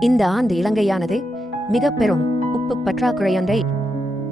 இந்த ஆண்டு இலங்கையானது மிக பெரும் உப்பு பற்றாக்குறையொன்றை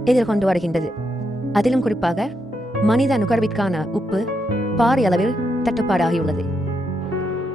எதிர்கொண்டு வருகின்றது. அதிலும் குறிப்பாக மனித நுகர்விற்கான உப்பு பாரிய அளவில் தட்டுப்பாடாகியுள்ளது.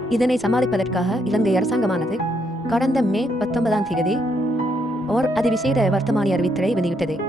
இதனை சமாளிப்பதற்காக இலங்கை அரசாங்கமானது கடந்த மே பத்தொன்பதாம் தேதி ஓர் அதிவிசேட வர்த்தமானி அறிவித்தலை வெளியிட்டது.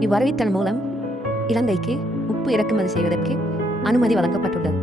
இவ்வறிவித்தல் மூலம் இலங்கைக்கு உப்பு இறக்குமதி செய்வதற்கு அனுமதி வழங்கப்பட்டுள்ளது.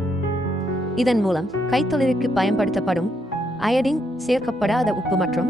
இதன் மூலம் கைத்தொழிலுக்கு பயன்படுத்தப்படும் அயடின் சேர்க்கப்படாத உப்பு மற்றும்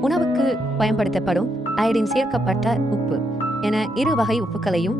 உணவுக்கு பயன்படுத்தப்படும் அயடின் சேர்க்கப்பட்ட உப்பு என இரு வகை உப்புக்களையும்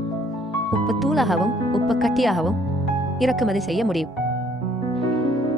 உப்பு தூளாகவும் உப்பு கட்டியாகவும் இறக்குமதி செய்ய முடியும்.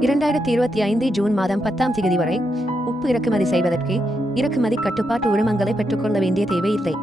இரண்டாயிரத்தி இருபத்தி ஐந்து ஜூன் மாதம் பத்தாம் தேதி வரை உப்பு இறக்குமதி செய்வதற்கு இறக்குமதி கட்டுப்பாட்டு உரிமங்களை பெற்றுக்கொள்ள வேண்டிய தேவையில்லை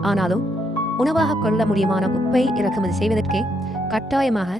ஆனாலும் உணவாக கொள்ள முடியுமான உப்பை இறக்குமதி செய்வதற்கு கட்டாயமாக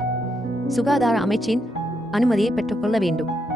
சுகாதார அமைச்சின் அனுமதியை பெற்றுக்கொள்ள வேண்டும்.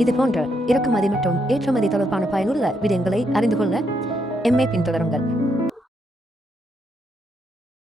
இது போன்ற இறக்குமதி மற்றும் ஏற்றுமதி தொடர்பான பயனுள்ள விடயங்களை அறிந்து கொள்ள எம்ஏ பின்தொடருங்கள்